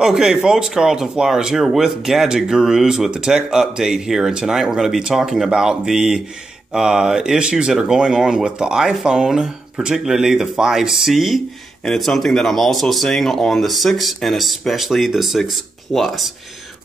Okay, folks, Carlton Flowers here with Gadget Gurus with the tech update here. And tonight we're going to be talking about the uh, issues that are going on with the iPhone, particularly the 5C. And it's something that I'm also seeing on the 6 and especially the 6 Plus.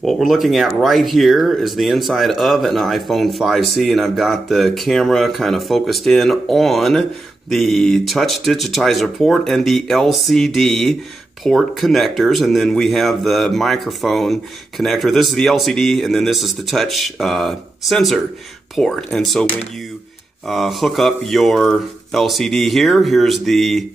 What we're looking at right here is the inside of an iPhone 5C, and I've got the camera kind of focused in on the touch digitizer port and the LCD port connectors, and then we have the microphone connector. This is the LCD, and then this is the touch uh, sensor port. And so when you uh, hook up your LCD here, here's the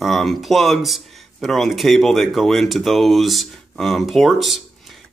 um, plugs that are on the cable that go into those um, ports.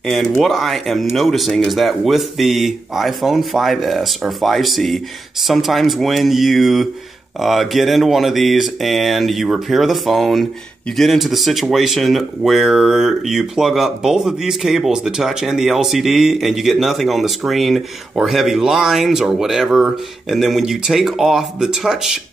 And what I am noticing is that with the iPhone 5S or 5C, sometimes when you uh, get into one of these and you repair the phone, you get into the situation where you plug up both of these cables, the touch and the LCD, and you get nothing on the screen or heavy lines or whatever. And then when you take off the touch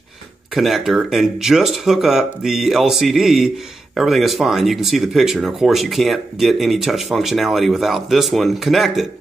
connector and just hook up the LCD, everything is fine. You can see the picture. And of course, you can't get any touch functionality without this one connected.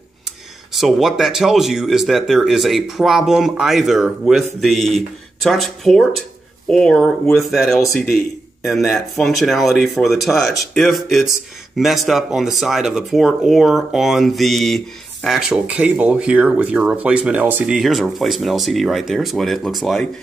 So what that tells you is that there is a problem either with the touch port or with that LCD and that functionality for the touch if it's messed up on the side of the port or on the actual cable here with your replacement LCD. Here's a replacement LCD right there. Is what it looks like.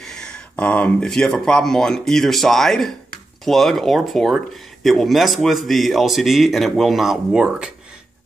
Um, if you have a problem on either side, plug or port, it will mess with the LCD and it will not work.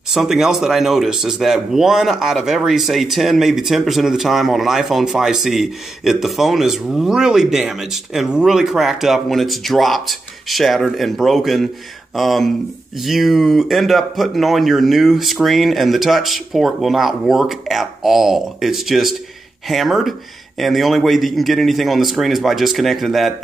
Something else that I noticed is that one out of every, say, 10, maybe 10% of the time on an iPhone 5C, if the phone is really damaged and really cracked up when it's dropped, shattered, and broken. Um, you end up putting on your new screen and the touch port will not work at all. It's just hammered, and the only way that you can get anything on the screen is by just connecting that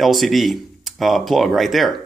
LCD uh, plug right there.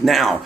Now,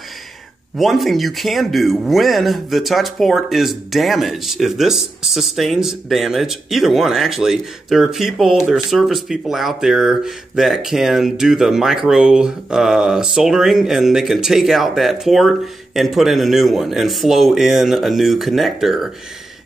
one thing you can do when the touch port is damaged, if this sustains damage, either one actually, there are people, there are surface people out there that can do the micro uh, soldering and they can take out that port and put in a new one and flow in a new connector.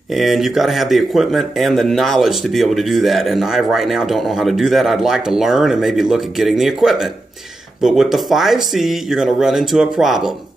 And you've got to have the equipment and the knowledge to be able to do that. And I right now don't know how to do that. I'd like to learn and maybe look at getting the equipment. But with the 5C, you're going to run into a problem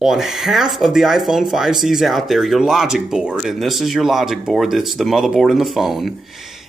on half of the iPhone 5Cs out there, your logic board, and this is your logic board, that's the motherboard in the phone,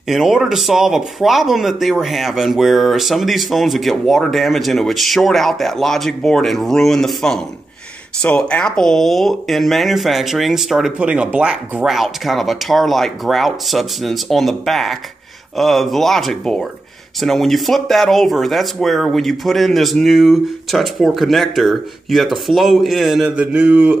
in order to solve a problem that they were having where some of these phones would get water damage and it would short out that logic board and ruin the phone. So Apple in manufacturing started putting a black grout, kind of a tar-like grout substance on the back of the logic board. So now when you flip that over, that's where when you put in this new touch port connector, you have to flow in the new,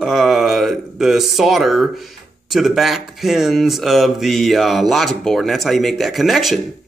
uh, the solder to the back pins of the uh, logic board, and that's how you make that connection.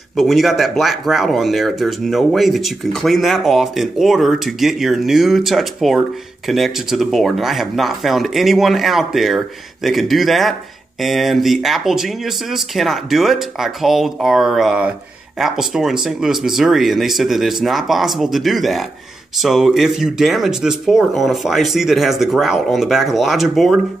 But when you got that black grout on there, there's no way that you can clean that off in order to get your new touch port connected to the board. And I have not found anyone out there that can do that. And the Apple geniuses cannot do it. I called our uh, Apple Store in St. Louis, Missouri, and they said that it's not possible to do that. So if you damage this port on a 5C that has the grout on the back of the logic board,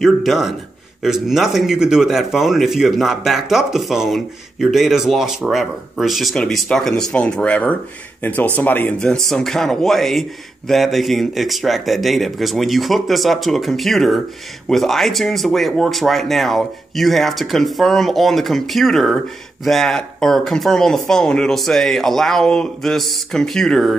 you're done. There's nothing you can do with that phone, and if you have not backed up the phone, your data is lost forever, or it's just going to be stuck in this phone forever until somebody invents some kind of way that they can extract that data. Because when you hook this up to a computer with iTunes the way it works right now, you have to confirm on the computer that, or confirm on the phone, it'll say, allow this computer,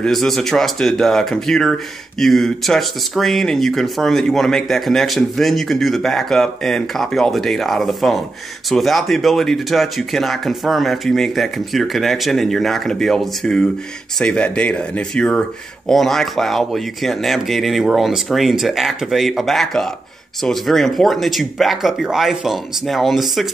is this a trusted uh, computer? You touch the screen and you confirm that you want to make that connection, then you can do the backup and copy all the data out of the phone. So without the ability to touch, you cannot confirm after you make that computer connection and you're not going to be able to save that data. And if you're on iCloud, well, you can't navigate anywhere on the screen to activate a backup. So it's very important that you back up your iPhones. Now on the 6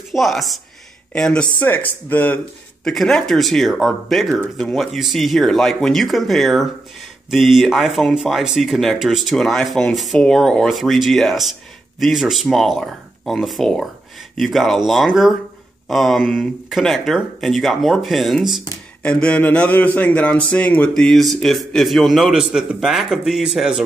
Plus and the 6, the, the connectors here are bigger than what you see here. Like when you compare the iPhone 5C connectors to an iPhone 4 or 3GS, these are smaller on the 4. You've got a longer um, connector and you got more pins And then another thing that I'm seeing with these, if, if you'll notice that the back of these has a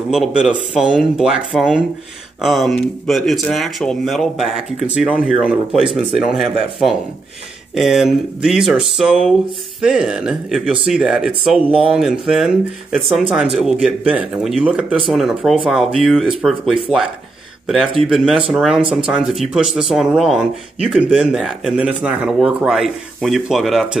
little bit of foam, black foam, um, but it's an actual metal back. You can see it on here on the replacements. They don't have that foam. And these are so thin, if you'll see that, it's so long and thin that sometimes it will get bent. And when you look at this one in a profile view, it's perfectly flat. But after you've been messing around, sometimes if you push this on wrong, you can bend that and then it's not going to work right when you plug it up to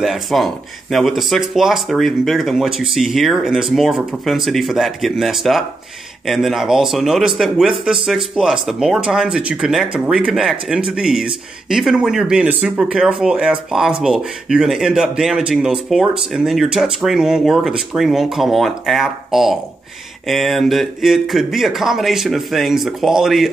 that phone. Now with the 6 Plus, they're even bigger than what you see here and there's more of a propensity for that to get messed up. And then I've also noticed that with the 6 Plus, the more times that you connect and reconnect into these, even when you're being as super careful as possible, you're going to end up damaging those ports and then your touchscreen won't work or the screen won't come on at all. And it could be a combination of things, the quality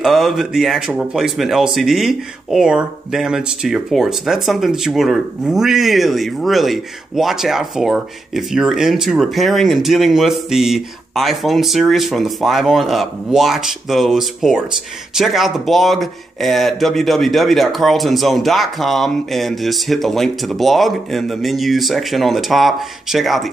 of the actual replacement LCD or damage to your ports. So that's something that you want to really, really watch out for if you're into repairing and dealing with the iPhone series from the 5 on up. Watch those ports. Check out the blog at www.carltonzone.com and just hit the link to the blog in the menu section on the top. Check out the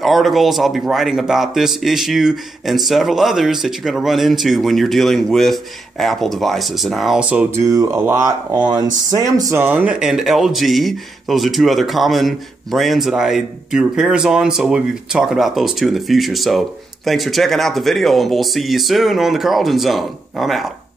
articles. I'll be writing about this issue and several others that you're going to run into when you're dealing with Apple devices. And I also do a lot on Samsung and LG. Those are two other common brands that I do repairs on. So we'll be talking about those two in the future. So Thanks for checking out the video, and we'll see you soon on the Carlton Zone. I'm out.